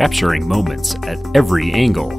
capturing moments at every angle,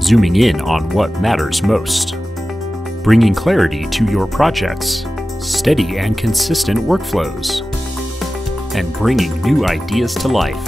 zooming in on what matters most, bringing clarity to your projects, steady and consistent workflows, and bringing new ideas to life.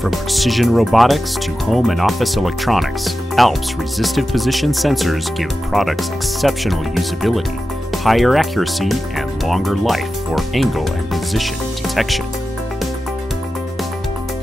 From precision robotics to home and office electronics, ALPS resistive position sensors give products exceptional usability, higher accuracy, and longer life for angle and position detection.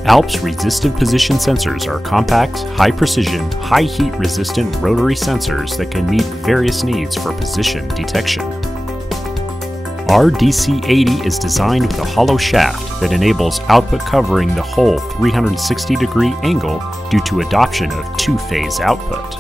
ALPS resistive position sensors are compact, high precision, high heat resistant rotary sensors that can meet various needs for position detection. RDC80 is designed with a hollow shaft that enables output covering the whole 360 degree angle due to adoption of two-phase output.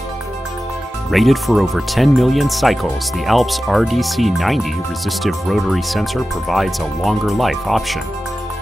Rated for over 10 million cycles, the ALPS RDC90 resistive rotary sensor provides a longer life option.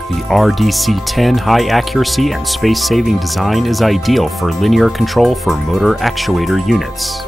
The RDC10 high accuracy and space saving design is ideal for linear control for motor actuator units.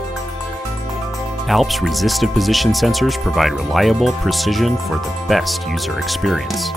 ALPS resistive position sensors provide reliable precision for the best user experience.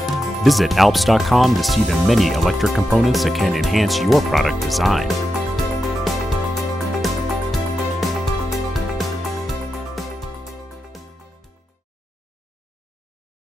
Visit alps.com to see the many electric components that can enhance your product design.